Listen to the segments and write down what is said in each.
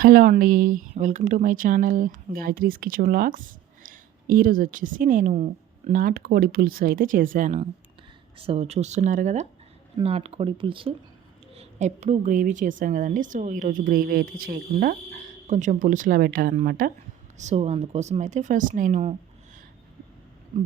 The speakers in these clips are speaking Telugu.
హలో అండి welcome to my channel Gayatri's kitchen vlogs ఈరోజు వచ్చేసి నేను నాటుకోడి పులుసు అయితే చేశాను. సో చూస్తున్నారు కదా నాటుకోడి పులుసు. ఎప్పుడు గ్రేవీ చేశాం కదండి సో ఈరోజు గ్రేవీ అయితే చేయకుండా కొంచెం పులుసులా పెట్టాలన్నమాట. సో అందుకోసం అయితే ఫస్ట్ నేను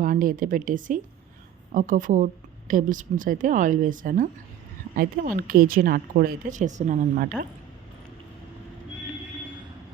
బాండి అయితే పెట్టేసి ఒక ఫోర్ టేబుల్ స్పూన్స్ అయితే ఆయిల్ వేసాను అయితే వన్ కేజీ నాటుకోడి అయితే చేస్తున్నాను అనమాట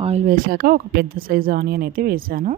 ఆయిల్ వేసాక ఒక పెద్ద సైజు ఆనియన్ అయితే వేసాను.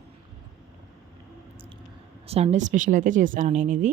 సండే స్పెషల్ అయితే చేశాను నేను ఇది.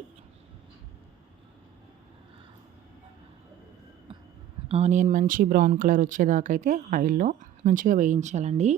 ఆనియన్ మంచి బ్రౌన్ కలర్ వచ్చేదాకా అయితే ఆయిల్లో మంచిగా వేయించాలండి.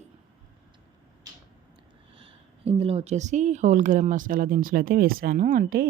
ఇందులో వచ్చేసి హోల్ గరం మసాలా దినుసులు అయితే వేసాను. అంటే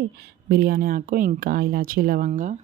బిర్యానీ ఆకు ఇంకా ఇలాచీ లవంగా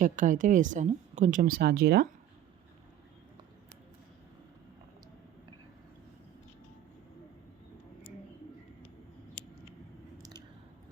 చెక్క అయితే వేసాను. కొంచెం సాజీరా.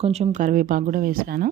కొంచెం కరివేపాకు కూడా వేసాను.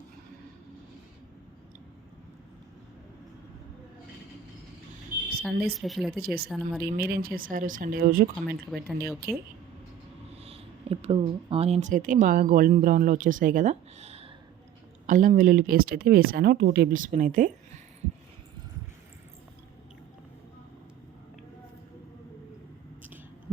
సండే స్పెషల్ అయితే చేశాను. మరి మీరేం చేశారు సండే రోజు? కామెంట్లో పెట్టండి ఓకే? ఇప్పుడు ఆనియన్స్ అయితే బాగా గోల్డెన్ బ్రౌన్లో వచ్చేసాయి కదా. అల్లం వెల్లుల్లి పేస్ట్ అయితే వేసాను టూ టేబుల్ స్పూన్ అయితే.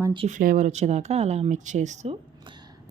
మంచి ఫ్లేవర్ వచ్చేదాకా అలా మిక్స్ చేస్తూ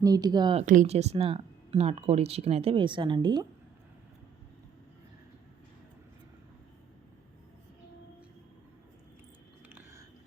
నీట్గా క్లీన్ చేసిన నాటుకోడి చికెన్ అయితే వేసానండి.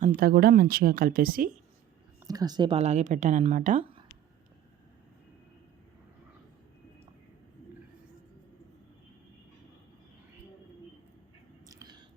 అంతా కూడా మంచిగా కలిపేసి కాసేపు అలాగే పెట్టానమాట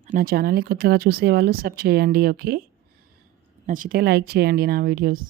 నా ఛానల్ని కొత్తగా చూసేవాళ్ళు సబ్ చేయండి ఓకే? నచ్చితే లైక్ చేయండి నా వీడియోస్.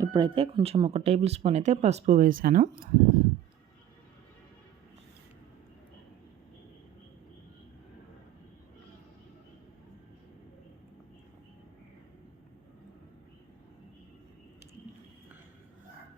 ఇప్పుడైతే కొంచెం ఒక టేబుల్ స్పూన్ అయితే పసుపు వేసాను.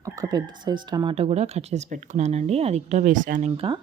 ఒక పెద్ద సైజ్ టమాటా కూడా కట్ చేసి పెట్టుకున్నానండి. అది కూడా వేసాను ఇంకా.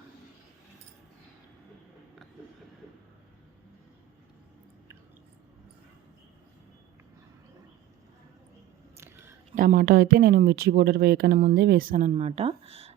టమాటో అయితే నేను మిర్చి పౌడర్ వేయకనే ముందే వేస్తాను అనమాట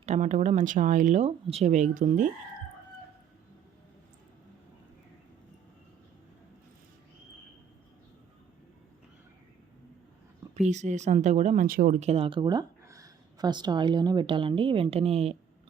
టమాటో కూడా మంచి ఆయిల్లో మంచిగా వేగుతుంది. పీసెస్ అంతా కూడా మంచిగా ఉడికేదాకా కూడా ఫస్ట్ ఆయిల్లోనే పెట్టాలండి. వెంటనే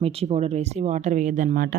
మిర్చి పౌడర్ వేసి వాటర్ వేయద్దనమాట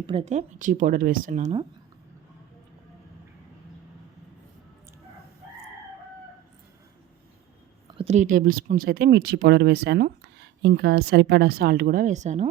ఇప్పుడైతే మిర్చి పౌడర్ వేస్తున్నాను. ఒక త్రీ టేబుల్ స్పూన్స్ అయితే మిర్చి పౌడర్ వేసాను ఇంకా సరిపడా సాల్ట్ కూడా వేసాను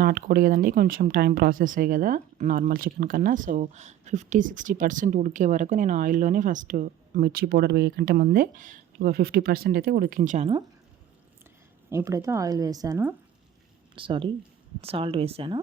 నాటుకోడి కదండి కొంచెం టైం ప్రాసెస్ అయ్యి కదా నార్మల్ చికెన్ కన్నా. సో ఫిఫ్టీ సిక్స్టీ పర్సెంట్ ఉడికే వరకు నేను ఆయిల్లోనే ఫస్ట్ మిర్చి పౌడర్ వేయకంటే ముందే ఒక ఫిఫ్టీ పర్సెంట్ అయితే ఉడికించాను. ఇప్పుడైతే ఆయిల్ వేసాను సారీ సాల్ట్ వేసాను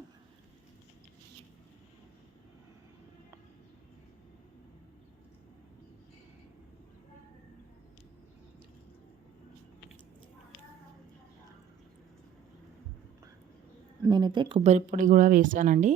నేనైతే కొబ్బరి పొడి కూడా వేసానండి.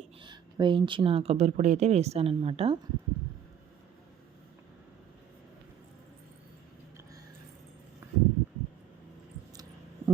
వేయించిన కొబ్బరి పొడి అయితే వేసానమాట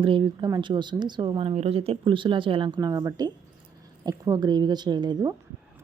గ్రేవీ కూడా మంచిగా వస్తుంది. సో మనం ఈరోజు అయితే పులుసులా చేయాలనుకున్నాం కాబట్టి ఎక్కువ గ్రేవీగా చేయలేదు.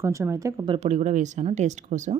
కొంచెం అయితే కొబ్బరి పొడి కూడా వేసాను టేస్ట్ కోసం.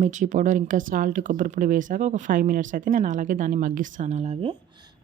మిర్చి పౌడర్ ఇంకా సాల్ట్ కొబ్బరి పొడి వేసాక ఒక ఫైవ్ మినిట్స్ అయితే నేను అలాగే దాన్ని మగ్గిస్తాను అలాగే.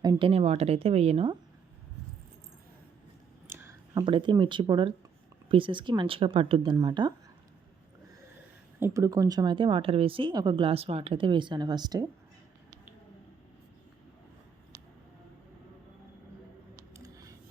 వెంటనే వాటర్ అయితే వేయను. అప్పుడైతే మిర్చి పౌడర్ పీసెస్కి మంచిగా పట్టుద్ది అనమాట ఇప్పుడు కొంచెం అయితే వాటర్ వేసి ఒక గ్లాస్ వాటర్ అయితే వేసాను ఫస్ట్.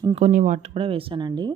ఇంకొన్ని వాటర్ కూడా వేసానండి.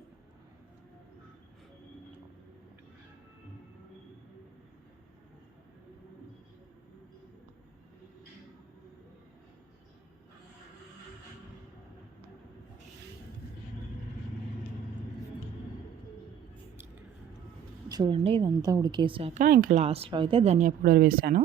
చూడండి ఇదంతా ఉడికేసాక ఇంకా లాస్ట్లో అయితే ధనియా పౌడర్ వేసాను.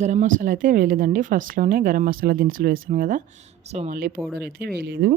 గరం మసాలా అయితే వేయలేదండి. ఫస్ట్లోనే గరం మసాలా దినుసులు వేసాను కదా సో మళ్ళీ పౌడర్ అయితే వేయలేదు.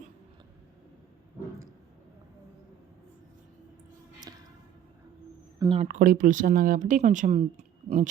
నాటుకోడి పులుసు అన్నా కాబట్టి కొంచెం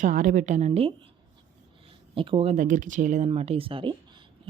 చారే పెట్టానండి. ఎక్కువగా దగ్గరికి చేయలేదన్నమాట ఈసారి.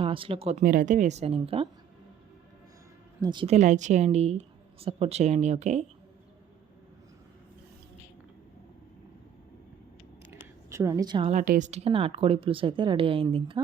లాస్ట్లో కొత్తిమీర అయితే వేసాను ఇంకా. నచ్చితే లైక్ చేయండి సపోర్ట్ చేయండి ఓకే? చూడండి చాలా టేస్టీగా నాటుకోడి పులుసు అయితే రెడీ అయింది ఇంకా.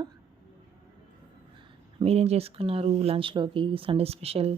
మీరేం చేసుకున్నారు లంచ్లోకి? సండే స్పెషల్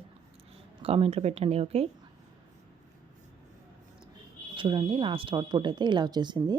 కామెంట్లో పెట్టండి ఓకే? చూడండి లాస్ట్ అవుట్పుట్ అయితే ఇలా వచ్చేసింది.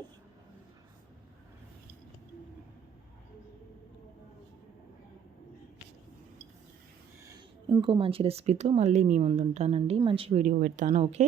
ఇంకో మంచి రెసిపీతో మళ్ళీ మీ ముందు ఉంటానండి. మంచి వీడియో పెడతాను okay?